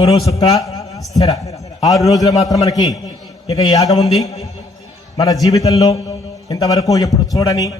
గురు శుక్ర స్థిర. ఆరు రోజులు మాత్రం మనకి ఇక యాగం ఉంది. మన జీవితంలో ఇంతవరకు ఎప్పుడు చూడని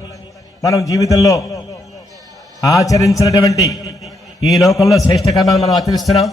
మనం జీవితంలో ఆచరించినటువంటి ఈ లోకంలో శ్రేష్ఠ కర్మాన్ని మనం ఆచరిస్తున్నాం.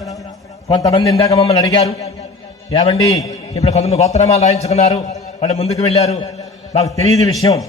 కొంతమంది ఇందాక మమ్మల్ని అడిగారు ఏమండి ఇప్పుడు కొంతమంది గోత్రనామాలు రాయించుకున్నారు వాళ్ళు ముందుకు వెళ్ళారు. మాకు తెలియదు విషయం.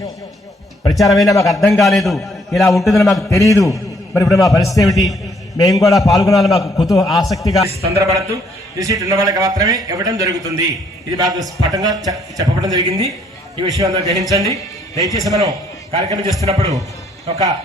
ప్రచారమైనా మాకు అర్థం కాలేదు. ఇలా ఉంటుందని మాకు తెలియదు. మరి ఇప్పుడు మా పరిస్థితి ఏమిటి? మేము కూడా పాల్గొనాలి మాకు కుతూ ఆసక్తిగా తొందరపడద్దు. రిసీట్ ఉన్న వాళ్ళకి మాత్రమే ఇవ్వడం జరుగుతుంది. ఇది మాకు స్ఫటంగా చె- చెప్పబడడం జరిగింది. ఈ విషయం అందరూ గ్రహించండి. దయచేసి మనం కార్యక్రమం చేస్తున్నప్పుడు ఒక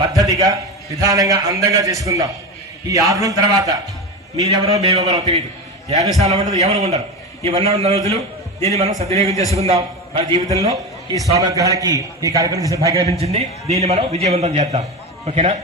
పద్ధతిగా విధానంగా అందంగా చేసుకుందాం. ఈ ఆరు రోజుల తర్వాత మీరెవరో మేమెవరో తెలియదు యాగశాల ఉండదు ఎవరు ఉండరు. ఈ వన్ వంద రోజులు దీన్ని మనం సద్వినియోగం చేసుకుందాం. మన జీవితంలో ఈ స్వామిగ్రహానికి ఈ కార్యక్రమం చేసే భాగ్యం లభించింది. దీన్ని మనం విజయవంతం చేద్దాం. ఓకేనా?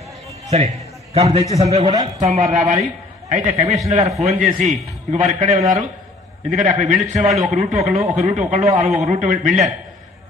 సరే. కాబట్టి దయచేసి అందరూ కూడా సోమవారం రావాలి. అయితే కమిషనర్ గారు ఫోన్ చేసి ఇంక వారు ఇక్కడే ఉన్నారు. ఎందుకంటే అక్కడ వెళ్ళొచ్చిన వాళ్ళు ఒక రూట్ ఒకళ్ళు ఒక రూట్ ఒకళ్ళు వాళ్ళు ఒక రూట్ వెళ్ళారు.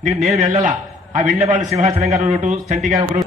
ఎందుకంటే నేను వెళ్ళాలా? ఆ వెళ్ళే వాళ్ళు సింహాచలం గారు రూటు చంటి గారు ఒక రూట్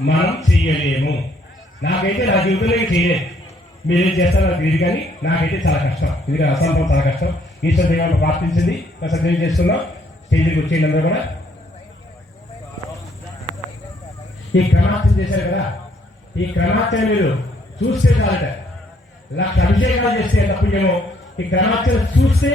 మనం చేయలేము. నాకైతే నా జీవితంలో ఇది చేయలేదు. మీరేం చేస్తారో నాకు తెలియదు కానీ నాకైతే చాలా కష్టం. ఎందుకంటే అసంభవం చాలా కష్టం. ఈశ్వర దేవాలను ప్రార్థించింది. సద్వినియోగం చేస్తున్నాం. స్టేజ్కి వచ్చేయండి అందరూ కూడా. ఈ క్రమార్చన చేశారు కదా? ఈ క్రమార్చన మీరు చూస్తే చాలట లక్ష అభిషేకాలు చేస్తే తప్పుడేమో ఈ క్రమార్చన చూస్తే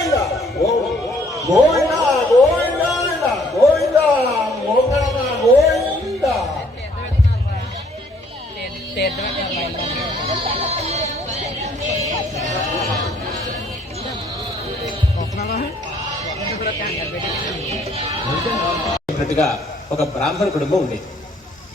ఒక బ్రాహ్మణ కుటుంబం ఉండేది.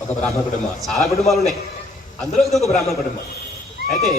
ఒక బ్రాహ్మణ కుటుంబం చాలా కుటుంబాలు ఉన్నాయి. అందులో ఇది ఒక బ్రాహ్మణ కుటుంబం. అయితే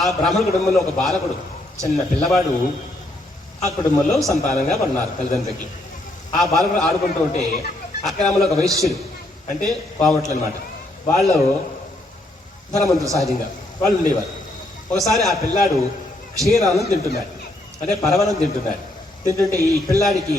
ఆ బ్రాహ్మణ కుటుంబంలో ఒక బాలకుడు చిన్న పిల్లవాడు ఆ కుటుంబంలో సంతానంగా ఉన్నారు తల్లిదండ్రులకి. ఆ బాలకుడు ఆడుకుంటూ ఉంటే ఆ గ్రామంలో ఒక వైశ్యులు అంటే కోవట్లు అనమాట వాళ్ళు ధనవంతులు సహజంగా వాళ్ళు ఉండేవారు. ఒకసారి ఆ పిల్లాడు క్షీరానం తింటున్నాడు అంటే పరవనం తింటున్నాడు. తింటుంటే ఈ పిల్లాడికి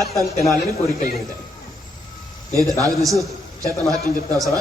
అత్తను తినాలని కోరిక కలిగింది లేదు నాకు తెలుసు క్షేత్ర మహత్యం చెప్తాం సమా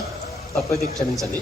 తప్పైతే క్షమించండి.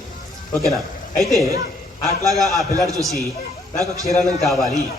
ఓకేనా? అయితే అట్లాగా ఆ పిల్లాడు చూసి నాకు క్షీరాన్నం కావాలి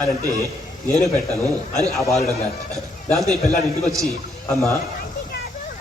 అని అంటే నేను పెట్టను అని ఆ బాలుడు అన్నాడు. దాంతో ఈ పిల్లాడు ఇంటికి వచ్చి అమ్మ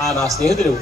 ఆ నా స్నేహితుడు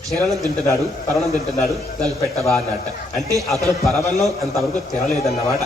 క్షీరాన్నం తింటున్నాడు పరవణం తింటున్నాడు నాకు పెట్టవా అన్నట్ట అంటే అతను పరవన్నం అంతవరకు తినలేదన్నమాట.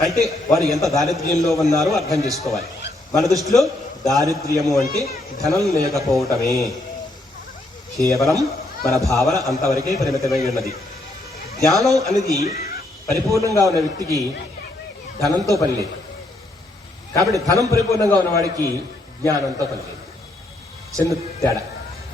అంటే వారు ఎంత దారిద్ర్యంలో ఉన్నారో అర్థం చేసుకోవాలి. మన దృష్టిలో దారిద్ర్యము అంటే ధనం లేకపోవటమే. కేవలం మన భావన అంతవరకే పరిమితమై ఉన్నది. జ్ఞానం అనేది పరిపూర్ణంగా ఉన్న వ్యక్తికి ధనంతో పని లేదు. కాబట్టి ధనం పరిపూర్ణంగా ఉన్నవాడికి జ్ఞానంతో పని లేదు. చిన్న తేడా.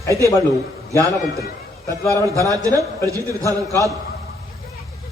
అయితే వాళ్ళు జ్ఞానవంతులు. తద్వారా వాళ్ళు ధనార్జన వాళ్ళ జీవిత విధానం కాదు.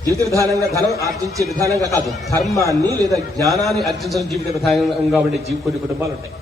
జీవిత విధానంగా ధనం ఆర్జించే విధానంగా కాదు. ధర్మాన్ని లేదా జ్ఞానాన్ని ఆర్జించడం జీవిత విధానంగా ఉండే జీవి కొన్ని కుటుంబాలు ఉంటాయి.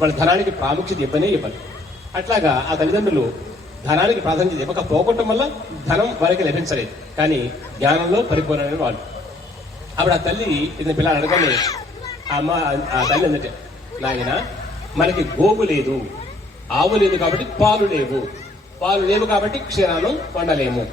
వాళ్ళ ధనానికి ప్రాముఖ్యత ఇవ్వనే ఇవ్వరు. అట్లాగా ఆ తల్లిదండ్రులు ధనానికి ప్రాధాన్యత ఇవ్వకపోవటం వల్ల ధనం వారికి లభించలేదు. కానీ జ్ఞానంలో పరిపూర్ణమైన వాళ్ళు. అప్పుడు ఆ తల్లి ఇతని పిల్లలు అడగలే ఆ అమ్మ ఆ తల్లి అందట నాయన మనకి గోవు లేదు. ఆవు లేదు కాబట్టి పాలు లేవు. పాలు లేవు కాబట్టి క్షీరానం వండలేము.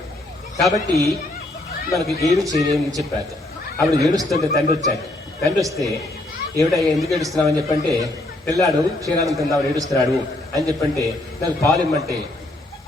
కాబట్టి మనకి ఏమి చేయలేము అని చెప్పారు. ఆవిడ ఏడుస్తుంటే తండ్రి వచ్చాడు. తండ్రి వస్తే ఏమిటా ఎందుకు ఏడుస్తున్నావు? అని చెప్పంటే పిల్లాడు క్షీరానం తిందామని ఏడుస్తున్నాడు. అని చెప్పంటే నాకు పాలు ఇమ్మంటే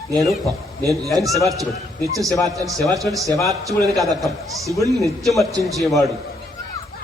నేను ప- నేను ఆయన శివార్చకుడు నిత్యం శివార్చ శివార్చకుడు శివార్చకుడు అని కాదు అర్థం శివుడిని నిత్యం అర్చించేవాడు.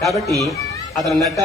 కాబట్టి అతను అన్నట్ట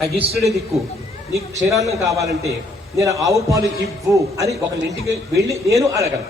నాకు ఇష్టడే దిక్కు నీకు క్షీరాన్నం కావాలంటే నేను ఆవు పాలు ఇవ్వు అని ఒకళ్ళింటికి వెళ్ళి నేను అడగను.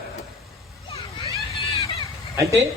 అంటే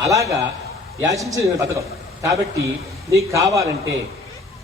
అలాగా యాచించి నేను బతకం. కాబట్టి నీకు కావాలంటే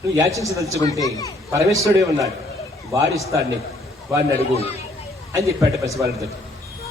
నువ్వు యాచించదలుచుకుంటే పరమేశ్వరుడే ఉన్నాడు. వాడిస్తాడు నీకు. వాడిని అడుగు. అని చెప్పాడు పసివాళ్ళతో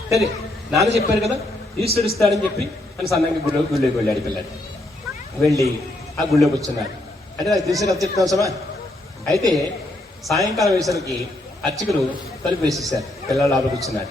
సరే నాన్న చెప్పారు కదా ఈశ్వరుడు ఇస్తాడని చెప్పి అని సన్నంగా గుళ్ళో గుళ్ళోకి వెళ్ళాడు పిల్లాడు. వెళ్ళి ఆ గుళ్ళో కూర్చున్నాడు. అంటే నాకు తెలిసి కథ చెప్తాం సమా. అయితే సాయంకాలం వేసరికి అర్చకులు తలుపు వేసేసారు పిల్లలు లోపల కూర్చున్నాడు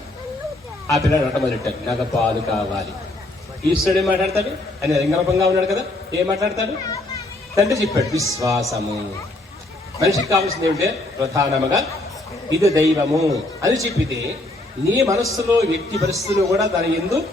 ఆ పిల్లలు నట మొదలెట్టాడు. నాకు పాలు కావాలి. ఈశ్వరుడు ఏం మాట్లాడతాడు? ఆయన లింగరూపంగా ఉన్నాడు కదా ఏం మాట్లాడతాడు? తండ్రి చెప్పాడు విశ్వాసము. మనిషికి కావాల్సింది ఏమిటంటే ప్రధానముగా ఇది దైవము అని చెప్పితే నీ మనస్సులో ఎట్టి పరిస్థితులు కూడా దాని ఎందు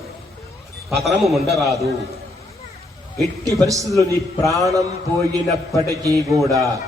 పతనము ఉండరాదు. ఎట్టి పరిస్థితులు నీ ప్రాణం పోయినప్పటికీ కూడా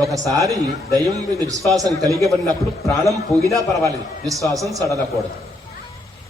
ఒకసారి దైవం మీద విశ్వాసం కలిగి ఉన్నప్పుడు ప్రాణం పోయినా పర్వాలేదు విశ్వాసం సడలకూడదు.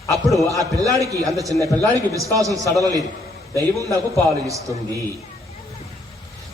అప్పుడు ఆ పిల్లాడికి అంత చిన్న పిల్లాడికి విశ్వాసం సడలలేదు. దైవం నాకు పాలు ఇస్తుంది.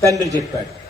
తండ్రి చెప్పాడు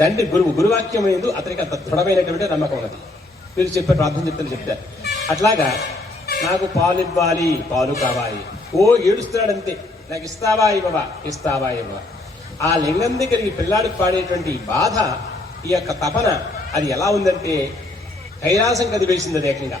తండ్రి గురువు గురువాక్యం ఎందు అతనికి అంత దృఢమైనటువంటి నమ్మకం ఉన్నది. మీరు చెప్పే ప్రార్థన చెప్తారు చెప్తారు అట్లాగా నాకు పాలు ఇవ్వాలి పాలు కావాలి. ఓ ఏడుస్తున్నాడంతే. నాకు ఇస్తావా ఇవ్వవా? ఇస్తావా ఇవ్వవా? ఆ లింగం దగ్గరికి పిల్లాడికి పాడేటువంటి బాధ ఈ యొక్క తపన అది ఎలా ఉందంటే కైలాసం కది వేసింది అది ఏకంగా.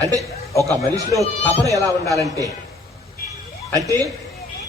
అంటే ఒక మనిషిలో తపన ఎలా ఉండాలంటే అంటే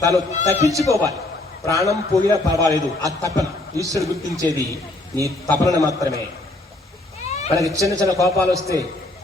తను తప్పించుకోవాలి. ప్రాణం పోయినా పర్వాలేదు. ఆ తపన ఈశ్వరుడు గుర్తించేది నీ తపనను మాత్రమే. మనకి చిన్న చిన్న కోపాలు వస్తే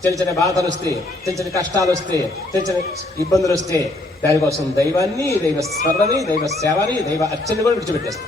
చిన్న చిన్న బాధలు వస్తే చిన్న చిన్న కష్టాలు వస్తే చిన్న చిన్న ఇబ్బందులు వస్తే దానికోసం దైవాన్ని దైవ స్మరణని దైవ సేవని దైవ అర్చన కూడా విడిచిపెట్టేస్తాం.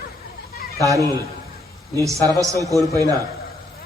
కానీ నీ సర్వస్వం కోల్పోయినా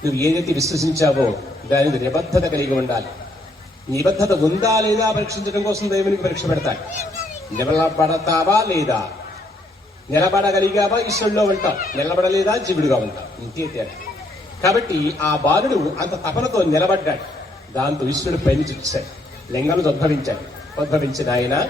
నువ్వు ఏదైతే విశ్వసించావో దానికి నిబద్ధత కలిగి ఉండాలి. నిబద్ధత ఉందా లేదా పరీక్షించడం కోసం దైవునికి పరీక్ష పెడతాయి. నిలబడతావా లేదా? నిలబడగలిగావా ఈశ్వరులో ఉంటావు నిలబడలేదా? జీవుడుగా ఉంటావు ఇంతే తేడా కాబట్టి ఆ బాలుడు అంత తపనతో నిలబడ్డాడు. దాంతో ఈశ్వరుడు పైనుంచి వచ్చాడు లింగం ఉద్భవించాడు ఉద్భవించిన ఆయన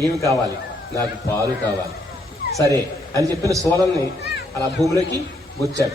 ఏమి కావాలి? నాకు పాలు కావాలి. సరే అని చెప్పిన సోలల్ని అలా భూమిలోకి గుచ్చాడు.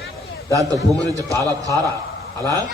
దాంతో భూమి నుంచి పాల ధార అలా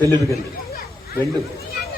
పెళ్ళుబిగింది వెళ్ళు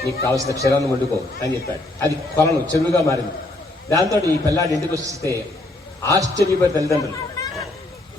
నీకు కావలసిన క్షీరాన్ని వండుకో అని చెప్పాడు. అది కొలను చెరువుగా మారింది. దాంతో ఈ పిల్లాడి ఇంటికి వస్తే ఆశ్చర్యపడి తల్లిదండ్రులు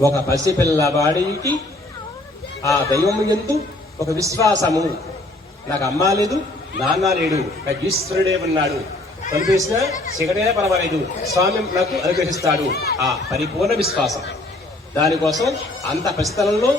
ఒక పసి పిల్లవాడికి ఆ దైవము ఎందు ఒక విశ్వాసము నాకు అమ్మ లేదు నాన్న లేడు నాకు ఈశ్వరుడే ఉన్నాడు పంపేసిన సిగడైనా పర్వాలేదు స్వామి నాకు అనుగ్రహిస్తాడు ఆ పరిపూర్ణ విశ్వాసం దానికోసం అంత పరిస్థితులలో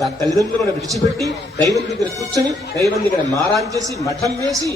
దాని తల్లిదండ్రులను విడిచిపెట్టి దైవం దగ్గర కూర్చొని దైవం దగ్గర మారాన్ చేసి మఠం వేసి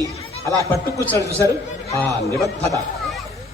అలా పట్టు కూర్చొని చూశారు ఆ నిబద్ధత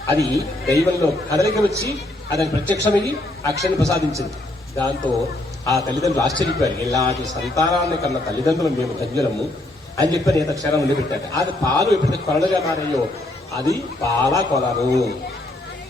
అది దైవంలో కదలిక వచ్చి అతని ప్రత్యక్షమయ్యి అక్షని ప్రసాదించింది. దాంతో ఆ తల్లిదండ్రులు ఆశ్చర్యపోయారు. ఇలాంటి సంతానాన్ని కన్న తల్లిదండ్రులు మేము ధన్యులము అని చెప్పి నేత క్షణం ఉండిపెట్టారు అది పాలు ఎప్పుడైతే కొలలుగా మారాయో అది పాల కొలను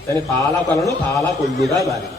దాని పాల కొలను పాల కొల్లుగా మారింది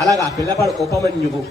అలాగే ఆ పిల్లవాడు ఉపమన్యువు.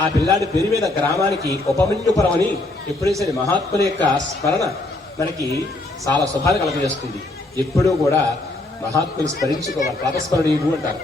ఆ పిల్లాడి పేరు మీద గ్రామానికి ఉపమన్యుపురం అని ఎప్పుడైతే సరే మహాత్ముల యొక్క స్మరణ మనకి చాలా శుభాలు కలగజేస్తుంది. ఎప్పుడూ కూడా మహాత్ములు స్మరించుకోవాలి. ప్రతస్మరణీయుడు అంటారు.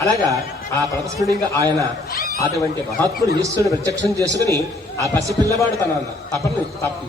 అలాగా ఆ ప్రతస్మరణీయంగా ఆయన అటువంటి మహాత్ముడు ఈశ్వరుని ప్రత్యక్షం చేసుకుని ఆ పసిపిల్లవాడు తన తపని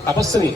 తపస్సుని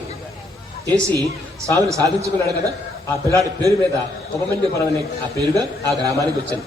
చేసి స్వామిని సాధించుకున్నాడు కదా. ఆ పిల్లాడి పేరు మీద ఉపమన్యుపురం అనే ఆ పేరుగా ఆ గ్రామానికి వచ్చింది.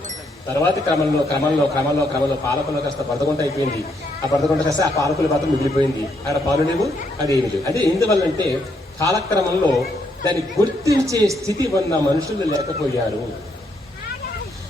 తర్వాతి క్రమంలో క్రమంలో క్రమంలో క్రమంలో పాలకులు కాస్త బరదగుంట అయిపోయింది. ఆ బరదగుంట కాస్త ఆ పాలకులు మాత్రం మిగిలిపోయింది. అక్కడ పాలు లేవు అది ఏమి లేవు. అదే ఎందువల్లంటే కాలక్రమంలో దాన్ని గుర్తించే స్థితి ఉన్న మనుషులు లేకపోయారు.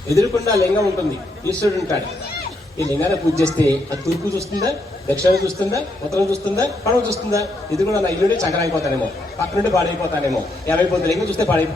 ఎదురుకుండా లింగం ఉంటుంది. ఈశ్వరుడు ఉంటాడు. ఈ లింగాన్ని పూజ చేస్తే అది తూర్పు చూస్తుందా? దక్షిణం చూస్తుందా? ఉత్తరం చూస్తుందా? పడవ చూస్తుందా? ఎదురుకుండా నా ఇల్లుండి చక్కరైపోతానేమో పక్క నుండి పాడైపోతానేమో. ఏమైపోతుంది? లింగం చూస్తే పాడై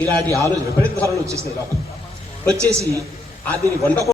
ఇలాంటి ఆలోచన విపరీత ధరలు వచ్చేసినాయి లోపల. వచ్చేసి అది వండకూడదు.